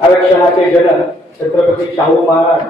आरक्षणाचे जनक छत्रपती शाहू महाराज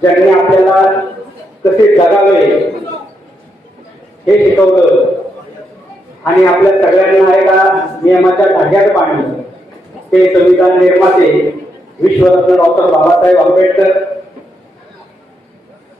ज्यांनी आपल्याला कसे जगावे हे शिकवलं आणि आपल्या सगळ्यांना एका नियमाच्या धाग्यात पाणी ते संविधान निर्माते विश्वरत्न डॉक्टर बाबासाहेब आंबेडकर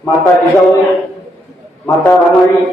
माता जिजाऊ माता रामाई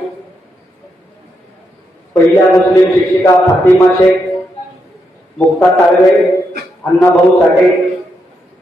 पहिल्या मुस्लिम शिक्षिका फातिमा शेख मुक्ता ताळवे अण्णाभाऊ साठे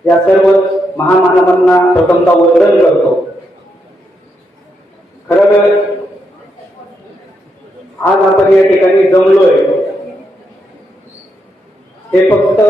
या सर्व महामानवांना प्रथमता वंदन करतो. खरं आज आपण या ठिकाणी जमलोय. हे फक्त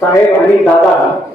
साहेब आणि दादा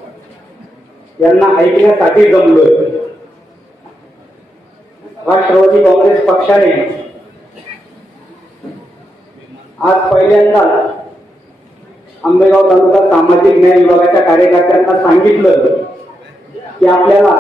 यांना ऐकण्यासाठी जमलोय. राष्ट्रवादी काँग्रेस पक्षाने आज पहिल्यांदा आंबेगाव तालुका सामाजिक न्याय विभागाच्या कार्यकर्त्यांना सांगितलं की आपल्याला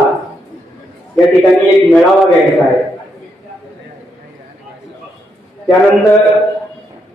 या ठिकाणी एक मेळावा घ्यायचा आहे. त्यानंतर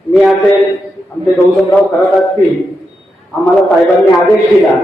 मी असेल आमचे गौतमराव करत असतील आम्हाला साहेबांनी आदेश दिला.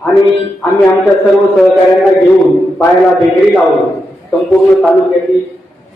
आणि आम्ही आमच्या सर्व सहकाऱ्यांना घेऊन पायाला बेकरी लावून संपूर्ण तालुक्याची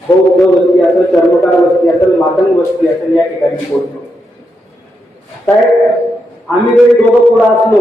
बौद्ध वस्ती असेल चर्मकार वस्ती असेल मातंग वस्ती असेल या ठिकाणी पोहोचलो. साहेब आम्ही जरी दोघं पुढे असलो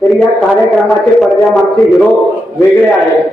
तरी या कार्यक्रमाचे पडद्यामागचे हिरो वेगळे आहेत.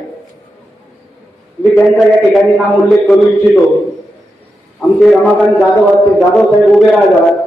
मी त्यांचा या ठिकाणी नाम उल्लेख करू इच्छितो. आमचे रमाकांत जाधव असते जाधव साहेब उभे राहतात.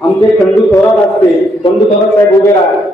आमचे खंडू थोरात असते खंडू थोरात साहेब उभे राहतात.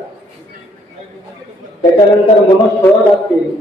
त्याच्यानंतर मनोज थोरात असतील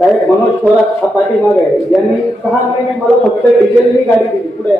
साहेब मनोज थोरात हा पाठीमाग आहे. यांनी सहा महिने मला फक्त डिझेलनी गाडी दिली. पुढे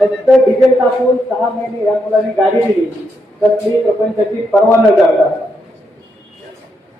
फक्त डिझेल टाकून सहा महिने या मुलांनी गाडी दिली. कसली प्रपंचाची परवा न करता.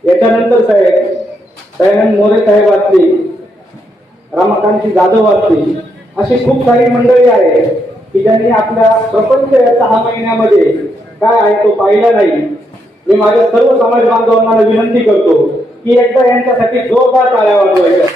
याच्यानंतर साहेब दयानंद मोरे साहेब असतील रामकांतजी जाधव असतील अशी खूप सारी मंडळी आहेत की ज्यांनी आपल्या प्रपंच या सहा महिन्यामध्ये काय आहे तो पाहिला नाही. मी माझ्या सर्व समाज बांधवांना विनंती करतो की एकदा यांच्यासाठी जोरदार टाळ्या वाजवायच्या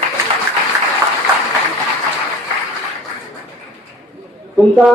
तुमचा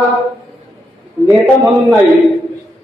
नेता म्हणून नाही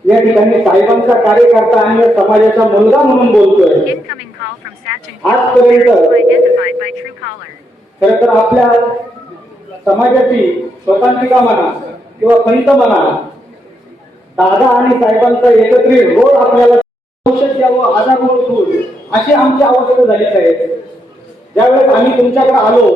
या ठिकाणी साहेबांचा कार्यकर्ता आणि समाजाचा मुलगा म्हणून बोलतोय. खर तर आपल्या समाजाची स्वतंत्रिका म्हणा किंवा खंत म्हणा दादा आणि साहेबांचा एकत्रित रोल आपल्याला औषध द्यावं आजार दूर. अशी आमची आवश्यकता झाली साहेब ज्यावेळेस आम्ही तुमच्याकडे आलो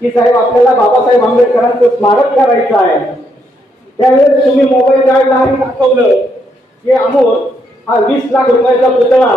की साहेब आपल्याला बाबासाहेब आंबेडकरांचं स्मारक करायचं आहे. त्यावेळेस तुम्ही मोबाईल काढला आणि दाखवलं की अमोल हा वीस लाख रुपयाचा पुतळा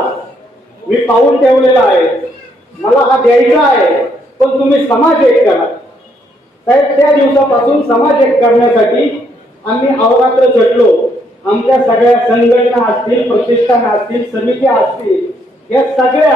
मी पाहून ठेवलेला आहे. मला हा द्यायचा आहे पण तुम्ही समाज एक करा. साहेब त्या दिवसापासून समाज एक करण्यासाठी आम्ही अवरात्र झटलो आमच्या सगळ्या संघटना असतील प्रतिष्ठान असतील समित्या असतील या सगळ्या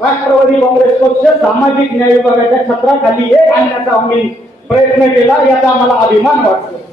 राष्ट्रवादी काँग्रेस पक्ष सामाजिक न्याय विभागाच्या छत्राखाली हे आणण्याचा आम्ही प्रयत्न केला याचा आम्हाला अभिमान वाटतो.